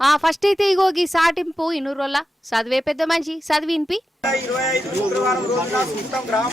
ఆ ఫస్ట్ అయితే ఇగో ఈ సాటింపు ఇన్నూరోళ్ళ చదివే పెద్ద మనిషి చదివినిపి ఇరవై ఐదు శుక్రవారం రోజున గ్రామ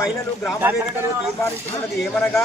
మహిళలు గ్రామ వేదికలు ఏమనగా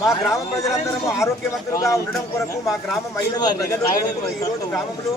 మా గ్రామ ప్రజలందరూ ఆరోగ్యవంతులుగా ఉండడం కొరకు మా గ్రామ మహిళలు ప్రజలు యువకులు ఈ రోజు గ్రామంలో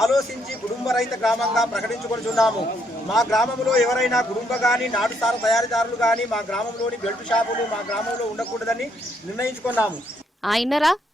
ఆలోచించి కుటుంబ రహిత గ్రామంగా ప్రకటించుకుంటున్నాము మా గ్రామంలో ఎవరైనా కుటుంబ కానీ నాటుసార తయారీదారులు కానీ మా గ్రామంలోని బెల్ట్ షాపులు మా గ్రామంలో ఉండకూడదని నిర్ణయించుకున్నాము. ఆ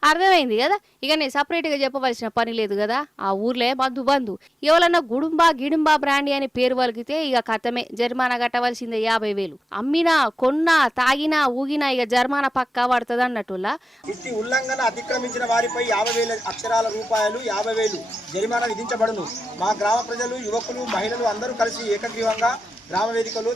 అర్థమైంది కదా? ఇక నేను సపరేట్గా చెప్పవలసిన పని లేదు కదా? ఆ ఊర్లే బంధు బంధు. ఎవరన్నా గుడుంబా గిడుంబా బ్రాండి అని పేరు వలికితే ఇక కథమే. జరిమానా కట్టవలసిందే యాభై వేలు. అమ్మినా కొన్నా తాగినా ఊగినా ఇక జరిమానా పక్కా పడుతుంది అన్నట్టులా? ఇట్టి ఉల్లంఘన అతిక్రమించిన వారిపై యాభై వేల అక్షరాల రూపాయలు యాభై వేలు జరిమానా విధించబడును. మా గ్రామ ప్రజలు యువకులు మహిళలు అందరూ కలిసి ఏకగ్రీవంగా గ్రామ వేదికలు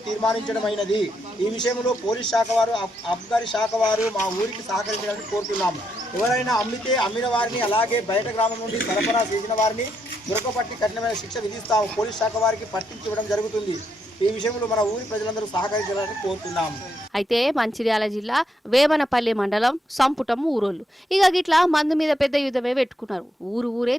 తీర్మానించడమైనది. ఈ విషయంలో పోలీస్ శాఖ వారు అబ్గారి శాఖ వారు మా ఊరికి సహకరించాలని కోరుతున్నాము ఎవరైనా అమ్మితే అమ్మిన వారిని అలాగే బయట గ్రామం నుండి సరఫరా చేసిన వారిని దొరకపట్టి కఠినమైన శిక్ష విధిస్తాము పోలీస్ శాఖ వారికి పట్టించివ్వడం జరుగుతుంది. ఈ విషయంలో మన ఊరి ప్రజలందరూ సహకరించాలని కోరుతున్నాము అయితే మంచిర్యాల జిల్లా వేమనపల్లి మండలం సంపుటం ఊరోళ్ళు. ఇక గిట్లా మందు మీద పెద్ద యుద్ధమే పెట్టుకున్నారు. ఊరు ఊరే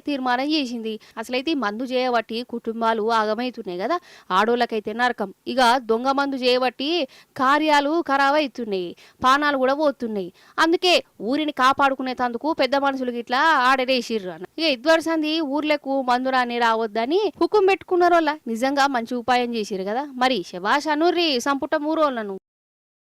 తీర్మానం చేసింది. అసలైతే మందు చేయబట్టి కుటుంబాలు ఆగమవుతున్నాయి కదా. ఆడోళ్ళకైతే నరకం. ఇక దొంగ మందు చేయబట్టి కార్యాలు ఖరాబ్ అవుతున్నాయి పానాలు కూడా పోతున్నాయి. అందుకే ఊరిని కాపాడుకునేటందుకు పెద్ద మనుషులు గిట్లా ఆడరేసిర్రు అన్న. ఇక ఇద్వరసంది ఊర్లకు మందు రాని రావద్దని హుకుం పెట్టుకున్నారు వాళ్ళ నిజంగా మంచి ఉపాయం చేసిరు కదా. మరి శభాష్ అనుర్రి సంపుటం ఊరోళ్ళను.